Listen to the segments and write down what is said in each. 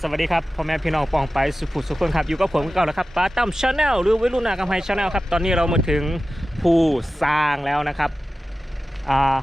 สวัสดีครับพ่อแม่พี่น้องปองไปสุขุสุขคนครับ อยู่กับผมกันก่อนแล้วครับป้าตั้มชาแนลหรือวิรุณนากำไพชาแนลครับ ตอนนี้เรามาถึงภูซางแล้วนะครับอ่า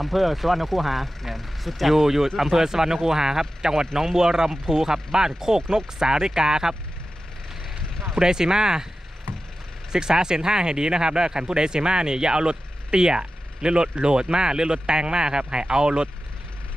อำเภอสวรรณคูหา สุดอยู่อยู่อำเภอสวรรณคูหาครับ จังหวัดหนองบัวลำพูครับ บ้านโคกนกสาริกาครับ ผู้ใดสีมาศึกษาเส้นทางให้ดีนะครับแล้วขันผู้ใดสีมานี่อย่าเอารถเตี้ยหรือรถโหลดมากหรือรถแต่งมากครับให้เอารถ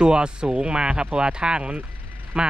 ตัวสูงมาครับ เพราะว่าทางมันมา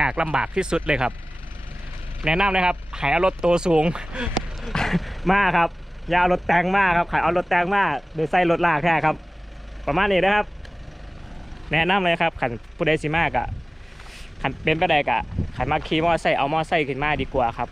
ยากลำบากที่สุดเลยครับ แนะนำเลยครับให้เอารถตัวสูง มากครับอย่าเอารถแตงมากครับให้เอารถแตงมากโดยใส่รถลากแค่ครับ ประมาณนี้นะครับ แนะนำเลยครับขันผู้ใดสิมากอะขันเป็นไปได้กะขันมาขี่มอไซค์เอามอไซค์ขึ้นมาดีกว่าครับ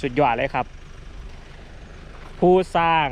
สุดยอดเลยครับ ผู้สร้าง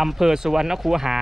อำเภอสุวรรณคูหา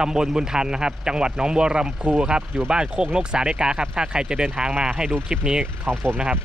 ตำบลบุญทันนะครับ จังหวัดหนองบัวลำพูครับ อยู่บ้านโคกนกสาริกาครับ ถ้าใครจะเดินทางมาให้ดูคลิปนี้ของผมนะครับ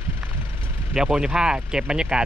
เดี๋ยวผมจะพาเก็บบรรยากาศ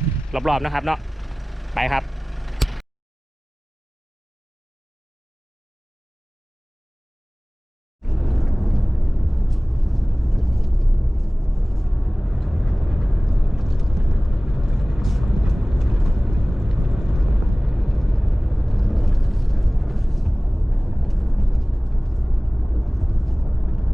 รอบๆนะครับเนาะ ไปครับ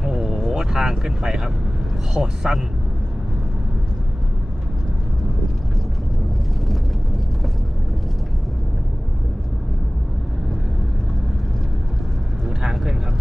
โอ้โห ทางขึ้นไปครับโคตรสั้น ดูทางขึ้นครับ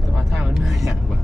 แต่ว่าทางมันไม่อย่างวะ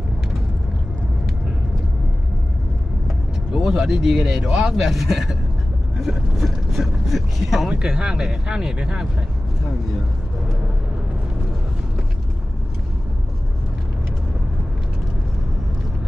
โอ้สวัส ดีดีกันเลยดอกแบบเอาไม่เกินห้างเลยห้างนี่เป็นห้างไปทางเดียว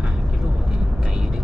หากิโลนี่ไกลอยู่ดิ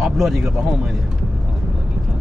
ออฟโรดอีกกับห้องมาเนี่ยอ๋อโดนอีกแล้ว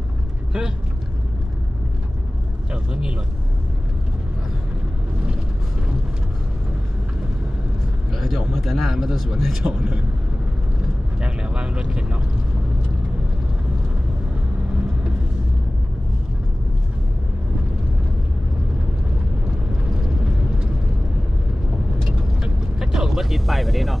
ติดป้ายไปเด้เนาะ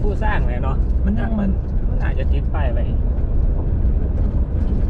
ผู้สร้างเลยเนาะมันยังมันมันอาจจะติดป้ายไป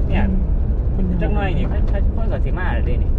เนี่ยมันยังจังหน่อยนี่เขาเขาเขาก็สิมาเลยนี่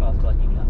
ก็ตัวจริงแล้ว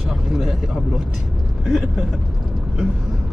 ชอบจังเลยออฟรถ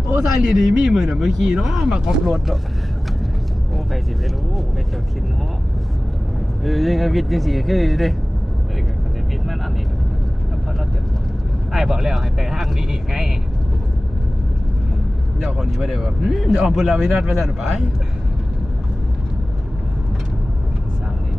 โอ้ทายดี ๆมีมือน่ะเมื่อกี้เนาะมาขับรถเนาะโอ้ไปสิไม่รู้ไปเที่ยวทินเนาะเออยังไงวิทย์ยังสีคือเด้เอ้ยก็จะบินมันอันนี้แล้วพอเราเจ็บไอ้บอกแล้วให้ไปทางนี้ไงเดี๋ยวคนนี้ไปเดี๋ยวแบบอืมเดี๋ยวออมบุญลาวินัทมาสั่นไป สร้างนี่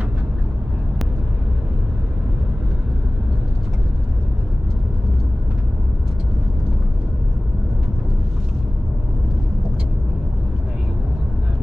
ไปอยู่นั่น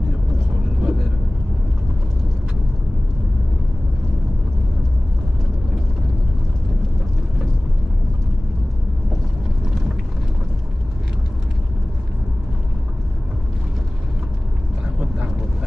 นี่จะปลูกเขาล้วนๆเลยนะต่างคนต่างหมดไป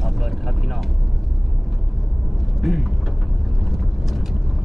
ออกรถครับพี่น้อง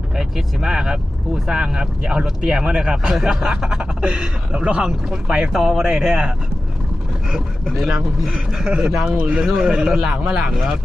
ไปคิดสิมาครับ ผู้สร้างครับ อย่า เอารถเตี้ยมาเลยครับ รับรองคนไปต่อมาได้แท้ได้นั่งได้นั่งรถรถหลังมาหลังแล้วครับ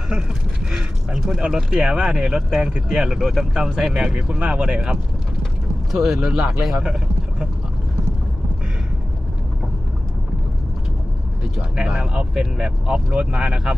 มันคุณเอารถเตี้ยมาเนี่ยรถแตงคือเตี้ยรถโดดต่ำๆใส่แม็กนี่คุณมาบ่ได้ครับโทษเอิญรถหลักเลยครับไปจอดแนะบ้านนำเอาเป็นแบบออฟโรดมานะครับ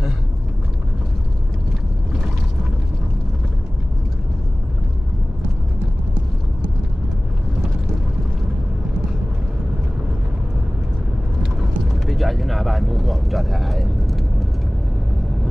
จอดอยู่หน้าบ้านหมุ้งหมองจอดถ่าย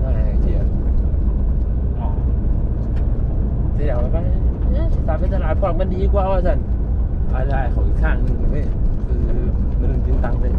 ไม่ได้ไอ้เจียอ๋อเสียไปไปเอ๊ะตามไปตลาดพอมันดีกว่าว่าสันอะไรของอีกข้างหนึงไม่คือมันถึงตังค์เลย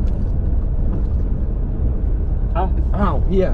เอ้าอ้าวเพี้ย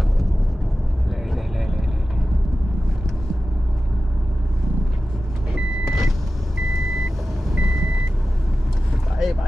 เลยเลยเลยเลยเลย ไปไป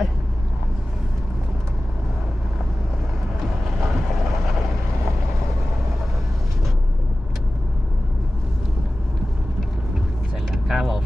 เสร็จแล้วข้าบอก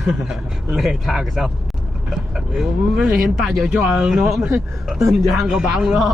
เพื่อนไรเลยทางเศร้าโอ้ไม่เห็นป้ายจอยๆเนาะต้นยางก็บังเนาะ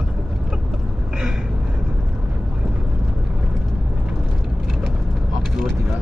ออกรถอีกแล้ว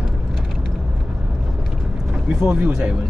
มีโฟวิวใส่บน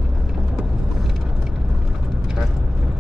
ฮะ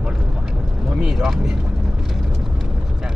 บนหัวมันมีหรอกนี่ ใช่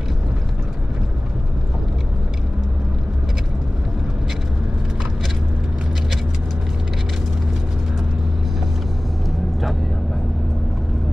จอดยังไป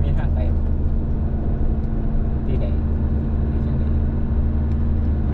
มีทางไปที่ไหนที่ไหน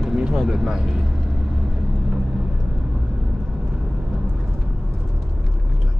มันมีเพื่อนเดินมาอยู่ดิจอด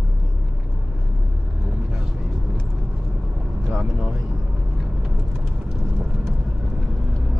โอ้ไม่ได้ไปอยู่ร้านมันน้อย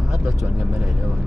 อาร์ตเราจวนกันไม่ได้เด้อวะ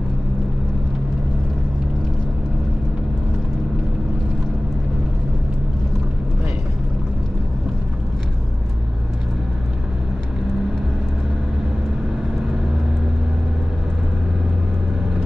ไม่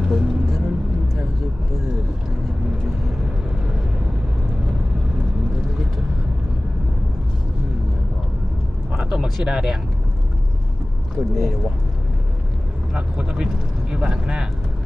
บนถนนทางซุปเปอร์ไฮเวย์ไม่ได้จอดอืมอย่าบอก ว่าต้นมักชีดาแดงคนนี้เลยวะรักคนต้องพิอยู่บ้านข้างหน้า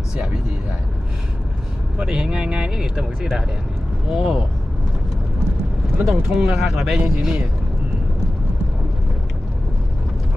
เสียวิธีได้ว่าได้เห็นง่ายๆนี่ต้นมักชีดาแดงนี่โอ้มันต้องทงนะครับระเบียงที่นี่อืม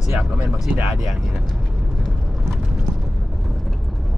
เสียบก็เป็นบักซีดาแดงนี่นะ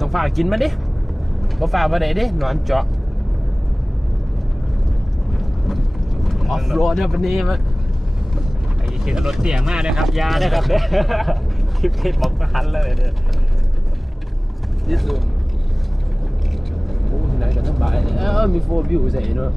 ต้องฝากกินมาดิบ่ฝากมาไหนดินอนเจาะออฟโรดเนี่ยวันนี้มันไอ้ เขียนรถเสียงมากเลยครับ ยาได้ครับเด้อคลิปคลิปบอกมาหันเลยเด้อที่สุดโอ้ยไหนกันสบายเลยเออมีโฟวิวใส่เนอะ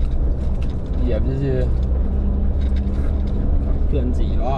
เหยียบซื่อๆเพื่อนสี่ล้อ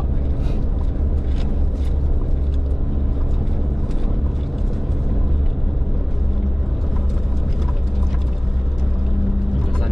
สั้น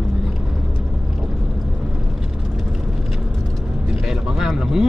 เป็นไปแล้วบางงามละมึง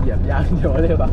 เหยียบยางเดียวเลยปะ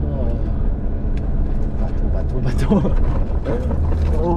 โอ้ปะทู ปะทูปะทูโอ้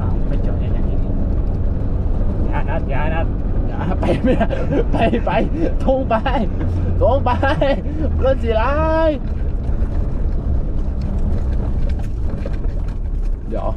อ้าวไปจอดได้ยังไงนี่ยานัดยานัด อย่าไปไม่ได้ ไปไปทงไปทงไปรถสีไรเดี๋ยว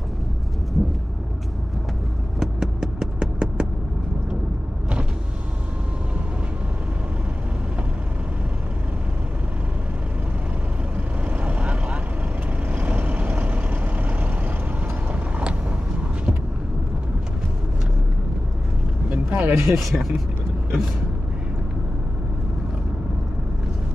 เป็นผ้ากระเด็นฉัน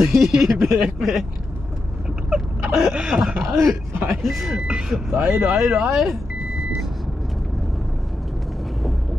เบรกเบรกถอยถอยถอยถอย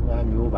งามอยู่ไป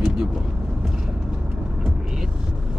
บิดอยู่บ่อีท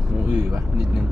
หมูอือปะนิดนึง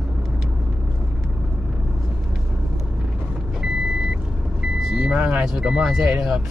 ขี่มาไง่ายสุดก็มาใช่เลยครับ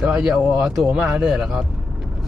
แต่ว่าอย่าเอาตัวมาเด้อละครับ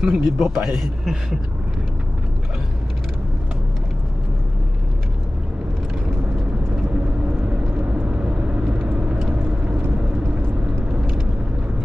มันบิดบ่ไปถ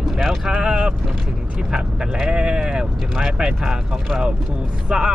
ึงแล้วครับเราถึงที่พักกันแล้วจุดหมายปลายทางของเราภูสร้า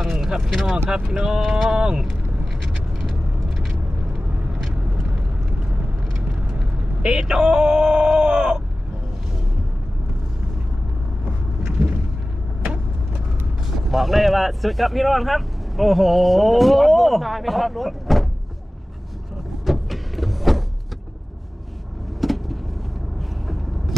งครับพี่น้องครับพี่น้องเอโด บอกเลยว่าสุดครับพี่น้องครับ โอ้โหมาไหมครับรถ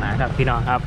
มาครับพี่น้องครับ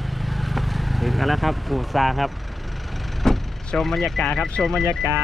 ถึงกันแล้วครับปูซางครับ ชมบรรยากาศครับ ชมบรรยากา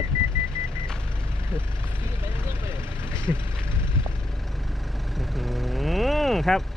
ศอื้อหือครับ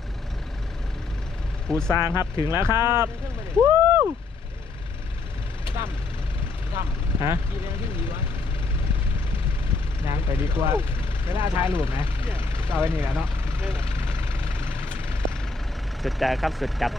ปูซางครับถึงแล้วครับวู้ตั้มตั้มฮะกี่แรงที่ดีวะยังไปดีกว่าเวลาถ่ายรูปไหมก็เอาไว้นี่แหละเนาะสุดจัดครับสุดจัด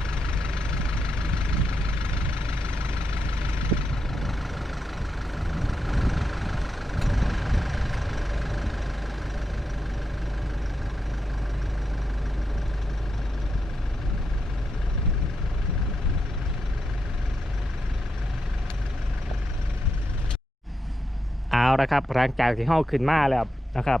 เอาละครับหลังจากที่เข้าขึ้นมาแล้วนะครับ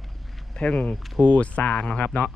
เพิ่งภูซางนะครับเนาะ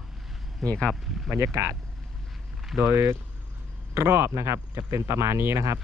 นี่ครับบรรยากาศ โดยรอบนะครับ จะเป็นประมาณนี้นะครับ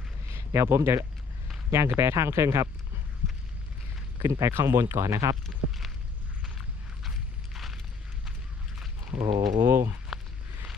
เดี๋ยวผมจะย่างขึ้นไปทางเครื่องครับ ขึ้นไปข้างบนก่อนนะครับ โอ้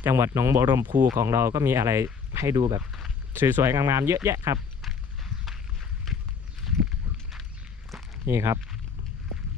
จังหวัดหนองบัวลำพูของเราก็มีอะไรให้ดูแบบสวยๆงามๆเยอะแยะครับ นี่ครับ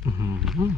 หือ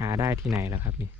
หาได้ที่ไหนแล้วครับนี่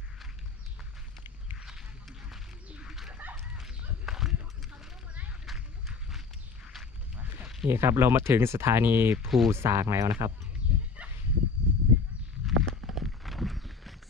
นี่ครับเรามาถึงสถานีภูซางแล้วนะครับ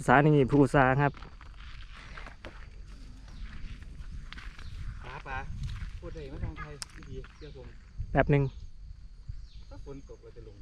สถานีภูซางครับป้าป้าพูดได้ไหมทางไทยดีเชื่อผมแป๊บหนึ่ง ถ้าฝนตกเราจะลง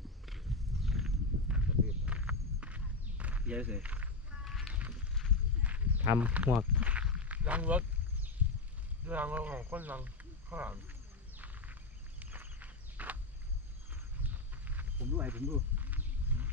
เยอะเลยทำหมวกลังรถลังรถของคนลังข้างหลังผมดูไอ้ผมดู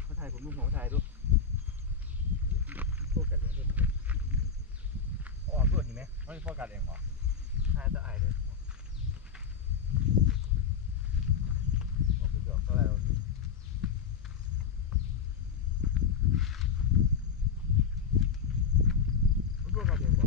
เขาถ่ายผมดูหัวถ่ายดูโฟกัสเองด้วยอ๋อด้วยนี่ไหมไม่โฟกัสเองเหรอถ่ายจะไอ้ด้วยออกไปดอกเท่าไหร่วะพี่มันโฟกัสเองเหรอ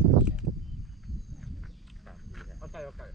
เอาไก่เอาไก่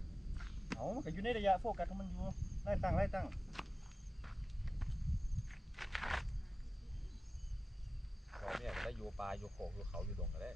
เอามันก็อยู่ ในระยะโฟกัสของมันอยู่ไล่ตั้งไล่ตั้งเขาเนี่ยได้อยู่ปลาอยู่โขกอยู่เขาอยู่ดงก็ได้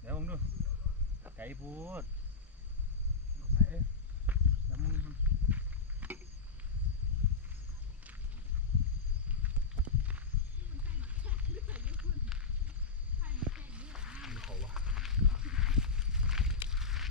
เดี๋ยวผมดูไก่พูดไก่แล้วมึง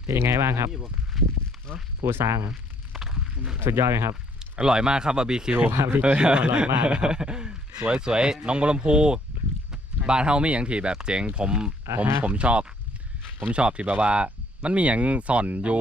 เป็นยังไงบ้างครับนี่ภูซางสุดยอดไหมครับ อร่อยมากครับบาร์บีคิวบาร์บีคิวอร่อยมากนะครับสวยสวยน้องบัวลำพูบ้านเฮามีอย่างที่แบบเจ๋งผมผมอ่าฮะผมชอบ ผมชอบที่แบบว่า มันมีอย่างซ่อนอยู่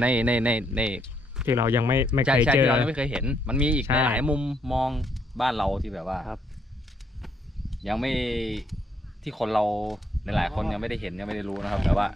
ในในในในที่เรายังไม่ไม่ใช่เคยใช่เจอที่เรายังไม่เคยเห็น มันมีอีกใช่หลายๆมุมมองบ้านเราที่แบบว่าครับ ยังไม่ที่คนเราหลายๆคนยังไม่ได้เห็นยังไม่ได้รู้นะครับ แต่ว่า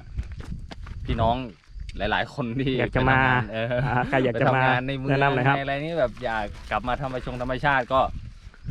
พี่น้องหลาย ๆ คนที่อยากจะไปมาทำงนเอออ่าใครอยากไปจะมาทำงานในเมืองแนะนำเลยครับ ในอะไรนี่แบบอยากกลับมาธรรมชงธรรมชาติก็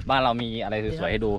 บ้านเรามีอะไรสวยๆให้ดู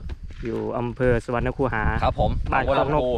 อยู่อำเภอสวรรณคูหา ครับ ผมบ้านบัวคลองนกลำพู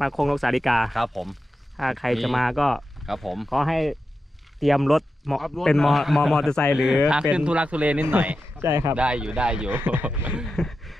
บ้านโคงนกสาริกา ครับผม ถ้าใครจะมาก็ครับผม ขอให้ เตรียมรถเหมาะขับรถเป็นมอมามอมอเตอร์ไซค์หรือทางเป็นขึ้นทุลักทุเลนิดหน่อย ใช่ครับ ได้อยู่ได้อยู่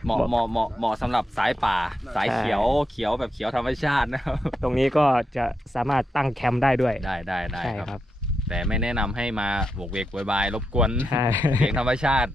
เหมาะเหมาะเหมาะเหมาะสำหรับสายป่า สายใช่ เขียวเขียวแบบเขียวธรรมชาตินะครับ ตรงนี้ก็จะสามารถตั้งแคมป์ได้ด้วยได้ได้ได้ใช่ครับ ครับแต่ไม่แนะนำให้มาบวกเวกโวยวายรบกวนใช่ เสียงธรรมชาติ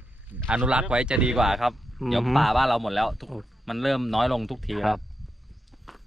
อนุรักษ์ไว้จะดีกว่าครับเดี๋ยวป่าบ้านเราหมดแล้วทุกโอ้ มันเริ่มน้อยลงทุกทีคครัรับบ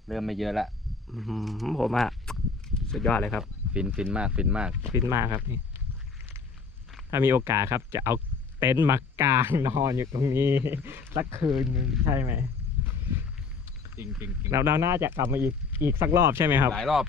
เริ่มไม่เยอะละ อื้อหือผมอะสุดยอดเลยครับ ฟินฟินมากฟินมาก ฟินมากครับนี่ ถ้ามีโอกาสครับจะเอาเต็นท์มากางนอนอยู่ตรงนี้ สักคืนหนึงใช่ไหมจริงจริงจริงแล้วเราน่าจะกลับมาอีกอีกสักรอบใช่ไหมครับหลายรอบ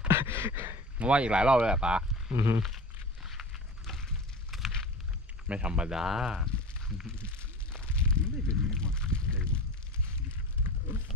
ผมว่าอีกหลายรอบเลยแหละป้าอือฮึไม่ธรรมดาไม่เป็นไงวะ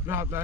รอบไหน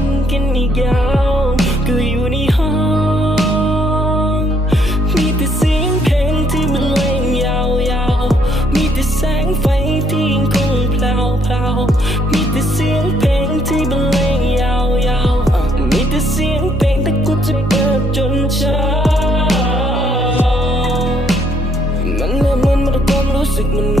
คว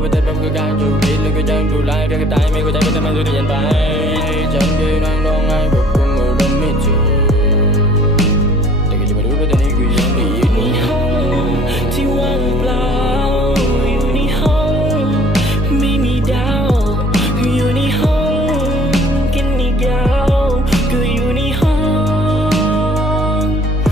เพื่อเธอเป็นคือการอยู่คิดแล้วก็ยังดูลายก็ตายไม่เข้าใจเป็นทำไมถึงเปลี่ยนไป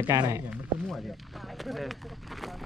แล้วการไหน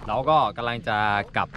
เราก็กำลังจะกลับ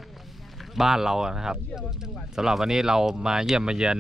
บ้านเรานะครับสำหรับวันนี้เรามาเยี่ยมมาเยือน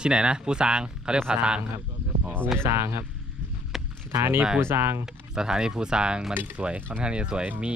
ที่ไหนนะปูซางเขาเรียกผาซางครับอ๋อ ภูซางครับ สถานีสวยมาก ภูซาง สถานีภูซางมันสวยค่อนข้างที่จะสวย มี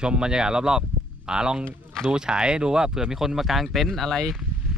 ชมบรรยากาศรอบๆป๋าลองดูฉายดูว่าเผื่อมีคนมากางเต็นท์อะไร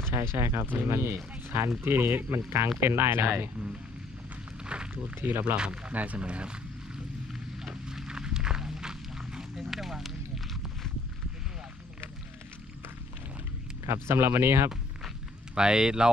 ใช่ใช่ครับที่นี่มันนี่สถานที่นี้มันกลางเต็นท์ได้นะครับใช่นี่ทุกที่รอบๆครับได้เสมอครับ ครับสำหรับวันนี้ครับ ไปเรา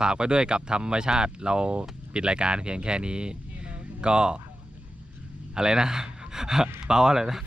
ฝากไปด้วยกับธรรมชาติเราปิดรายการเพียงแค่นี้ ก็อะไรนะ เปล่าอะไรนะ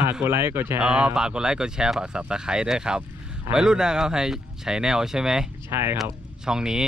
ฝากกดไลค์กดแชร์อ๋อครับฝากกดไลค์กดแชร์ฝากสับตะไคร้ด้วยครับไว้รุ่นนะครับให้ใช้แนวใช่ไหมใช่ครับ ช่องนี้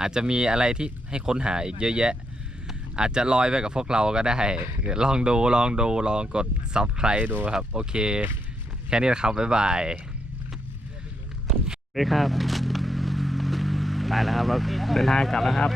อาจจะมีอะไรที่ให้ค้นหาอีกเยอะแยะ อาจจะลอยไปกับพวกเราก็ได้ ลองดูลองดูลองกด subscribe ดูครับ โอเค แค่นี้นะครับบ๊ายบายสวัส นี่ครับไปแล้วครับเราเดินทางกลับแล้วครับ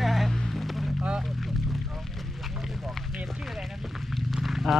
อ่า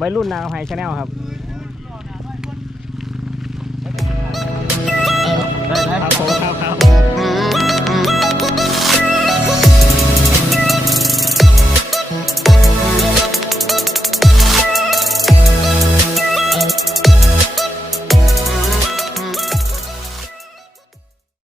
วัยรุ่นนางไฮชาแนลครับครับผมครับ